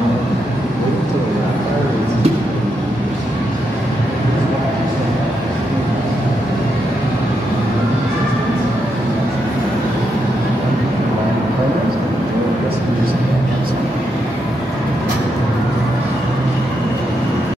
Oh, yeah.